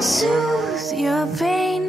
Soothe your pain.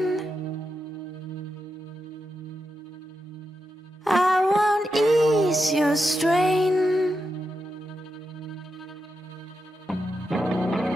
I won't ease your strain.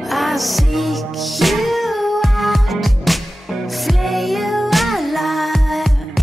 I seek you out, flay you alive.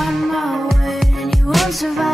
One more word and you won't survive.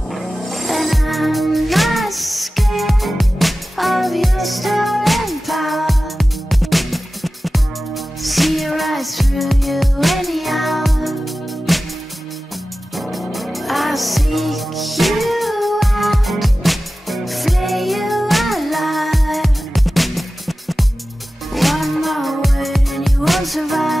Survive.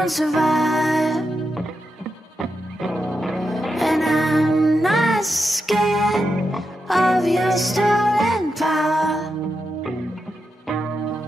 Won't survive. And I'm not scared of your stolen power.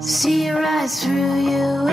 See right through you